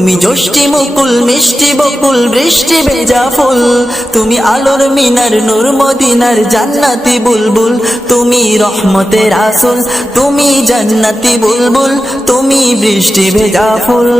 তুমি জ্যোষ্ঠি মুকুল, মিষ্টি বকুল, বৃষ্টি ভেজা ফুল। তুমি আলোর মিনার, নূর মদিনার জান্নাতি বুলবুল। তুমি রহমতের আসুল তুমি জান্নাতি বুলবুল। তুমি বৃষ্টি ভেজা ফুল।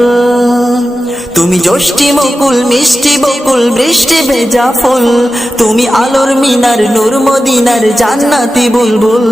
তুমি জ্যোষ্ঠি মুকুল, মিষ্টি বকুল, বৃষ্টি ভেজা ফুল। তুমি আলোর মিনার, নূর মদিনার জান্নাতি বুলবুল।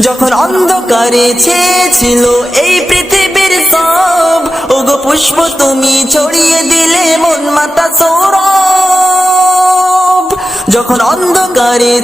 যখন অন্ধকারে ছিল এই পৃথিবীর সব পুষ্প তুমি ছড়িয়ে দিলে মন মাতা সৌরভ। যখন অন্ধকারে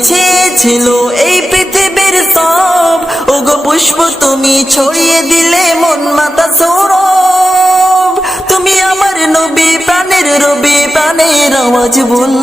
ছিল এই পৃথিবীর সব, ওগো পুষ্প তুমি ছড়িয়ে দিলে মন মাতা সৌরভ। তুমি আমার নবী প্রাণের রবি প্রাণের আওয়াজ বল।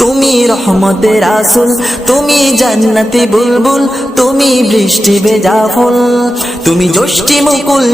তুমি রহমতের আসুল, তুমি জান্নাতি বুলবুল, তুমি বৃষ্টি ভেজা ফুল। তুমি জ্যোষ্ঠি মুকুল